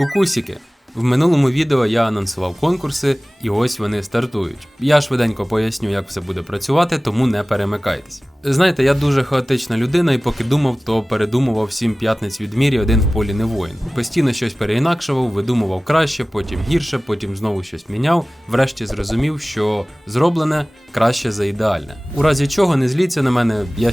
Кукусіки. В минулому відео я анонсував конкурси, і ось вони стартують. Я швиденько поясню, як все буде працювати, тому не перемикайтесь. Знаєте, я дуже хаотична людина, і поки думав, то передумував сім п'ятниць від мірі, один в полі не воїн. Постійно щось переінакшував, видумував краще, потім гірше, потім знову щось міняв. Врешті зрозумів, що зроблене краще за ідеальне. У разі чого не зліться на мене, я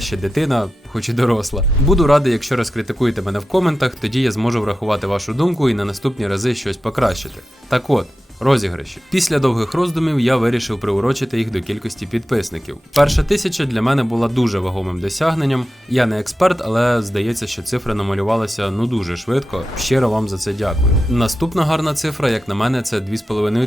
ще дитина, хоч і доросла. Буду радий, якщо розкритикуєте мене в коментах, тоді я зможу врахувати вашу думку і на наступні рази щось покращити. Так от. Розіграші. Після довгих роздумів я вирішив приурочити їх до кількості підписників. Перша тисяча для мене була дуже вагомим досягненням. Я не експерт, але здається, що цифра намалювалася ну дуже швидко. Щиро вам за це дякую. Наступна гарна цифра, як на мене, це 2,5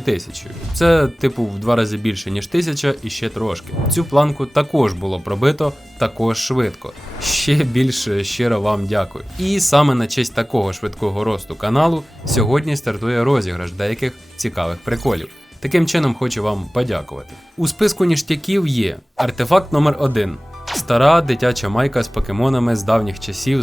тисячі. Це типу в два рази більше ніж тисяча і ще трошки. Цю планку також було пробито, також швидко. Ще більше щиро вам дякую. І саме на честь такого швидкого росту каналу сьогодні стартує розіграш деяких цікавих приколів. Таким чином хочу вам подякувати. У списку ніштяків є артефакт номер 1 Стара дитяча майка з покемонами з давніх часів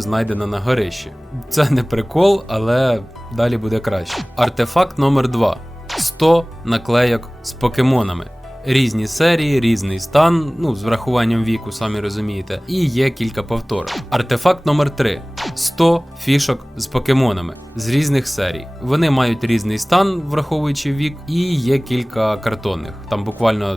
знайдена на горищі. Це не прикол, але далі буде краще. Артефакт номер 2 100 наклейок з покемонами. Різні серії, різний стан, ну з врахуванням віку, самі розумієте, і є кілька повторок. Артефакт номер 3 100 фішок з покемонами з різних серій. Вони мають різний стан, враховуючи вік, і є кілька картонних, там буквально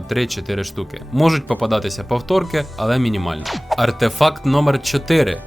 3-4 штуки. Можуть попадатися повторки, але мінімально. Артефакт номер 4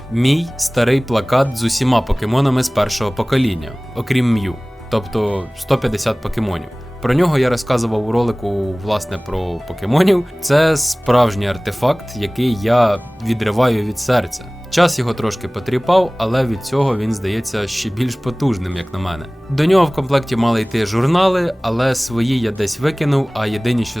Мій старий плакат з усіма покемонами з першого покоління, окрім М'ю, тобто 150 покемонів. Про нього я розказував у ролику власне про покемонів. Це справжній артефакт, який я відриваю від серця. Час його трошки потріпав, але від цього він здається ще більш потужним, як на мене. До нього в комплекті мали йти журнали, але свої я десь викинув, а єдині, що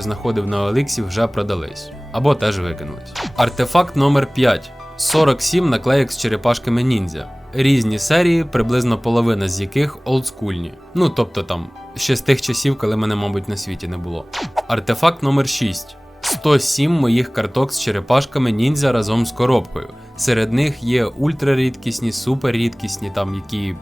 знаходив на Оліксі, вже продались або теж викинулись. Артефакт номер 5 47 наклеїк з черепашками ніндзя. Різні серії, приблизно половина з яких олдскульні. Ну тобто там ще з тих часів, коли мене, мабуть, на світі не було. Артефакт номер 6 107 моїх карток з черепашками ніндзя разом з коробкою. Серед них є ультрарідкісні, суперрідкісні, там які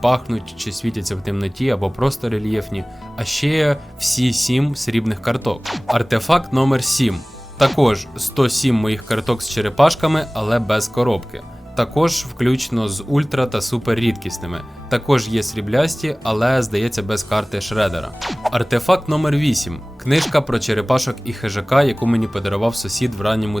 пахнуть чи світяться в темноті або просто рельєфні. А ще всі 7 срібних карток. Артефакт номер 7 також 107 моїх карток з черепашками, але без коробки. Також включно з ультра та супер рідкісними. Також є сріблясті, але здається без карти Шредера. Артефакт номер 8 книжка про черепашок і хижака, яку мені подарував сусід в ранньому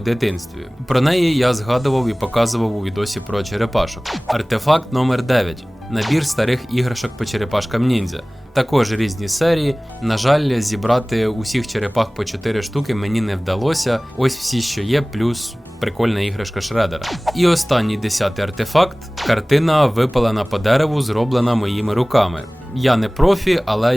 дитинстві. Про неї я згадував і показував у відосі про черепашок. Артефакт номер 9 набір старих іграшок по черепашкам ніндзя. Також різні серії. На жаль, зібрати усіх черепах по 4 штуки мені не вдалося. Ось всі, що є, плюс прикольна іграшка Шредера. І останній десятий артефакт картина випалена по дереву, зроблена моїми руками. Я не профі, але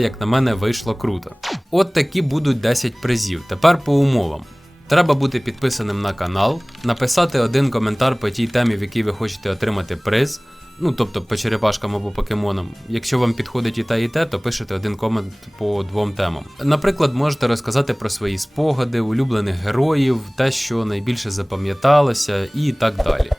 як на мене вийшло круто. От такі будуть 10 призів. Тепер по умовам. Треба бути підписаним на канал, написати один коментар по тій темі, в якій ви хочете отримати приз. Ну, тобто по черепашкам або покемонам. Якщо вам підходить і те, і те, то пишете один комент по двом темам. Наприклад, можете розказати про свої спогади, улюблених героїв, те, що найбільше запам'яталося, і так далі.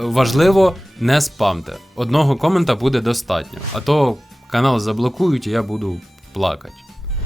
Важливо, не спамте. Одного комента буде достатньо, а то канал заблокують і я буду плакати.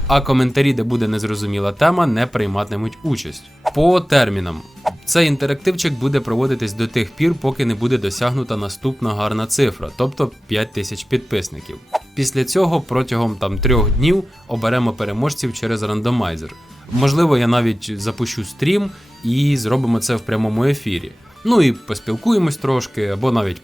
А коментарі, де буде незрозуміла тема, не прийматимуть участь. По термінам. Цей інтерактивчик буде проводитись до тих пір, поки не буде досягнута наступна гарна цифра, тобто 5000 підписників. Після цього протягом там трьох днів оберемо переможців через рандомайзер. Можливо, я навіть запущу стрім і зробимо це в прямому ефірі. Ну і поспілкуємось трошки, або навіть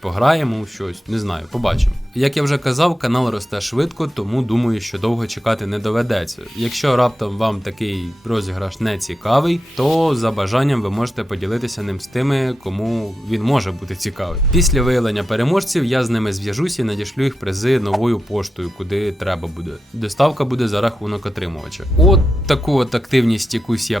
пограємо у щось, не знаю, побачимо. Як я вже казав, канал росте швидко, тому думаю, що довго чекати не доведеться. Якщо раптом вам такий розіграш не цікавий, то за бажанням ви можете поділитися ним з тими, кому він може бути цікавий. Після виявлення переможців я з ними зв'яжуся і надішлю їх призи новою поштою, куди треба буде. Доставка буде за рахунок отримувача. От таку от активність якусь я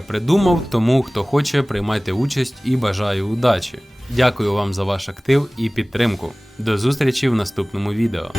придумав, тому хто хоче, приймайте участь і бажаю удачі. Дякую вам за ваш актив і підтримку. До зустрічі в наступному відео.